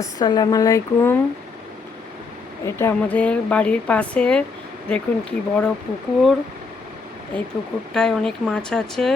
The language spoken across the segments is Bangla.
আসসালামু আলাইকুম। এটা আমাদের বাড়ির পাশে। দেখুন কি বড় পুকুর। এই পুকুরটায় অনেক মাছ আছে।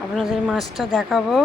আপনাদের মাছটা দেখাবো।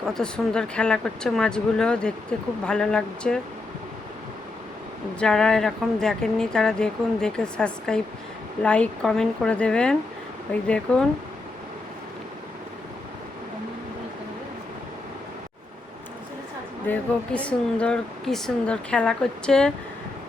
কত সুন্দর খেলা করছে মাছগুলো। দেখতে খুব ভালো লাগছে। যারা এরকম দেখেননি, তারা দেখুন, দেখে সাবস্ক্রাইব লাইক কমেন্ট করে দেবেন। ওই দেখুন। দেখো কি সুন্দর কি সুন্দর খেলা করছে।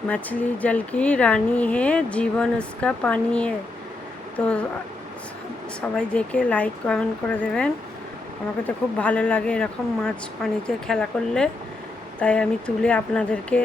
মাছলি জল কি রানী হে, জীবন উসকা পানি হে। তো সবাই দেখে লাইক কমেন্ট করে দেবেন। আমাকে তো খুব ভালো লাগে এরকম মাছ পানিতে খেলা করলে। তাই আমি তুলে আপনাদেরকে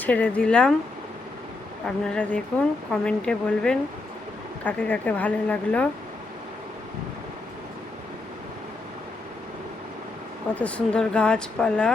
ছেড়ে দিলাম। আপনারা দেখুন কমেন্টে বলবেন কাকে কাকে ভালো লাগল। কত সুন্দর গাছপালা।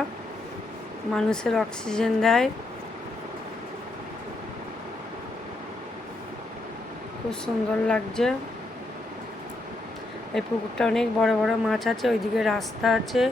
মানুষের অক্সিজেন দেয়। খুব সুন্দর লাগছে। এই পুকুরটা অনেক বড় বড় মাছ আছে, ওইদিকে রাস্তা আছে।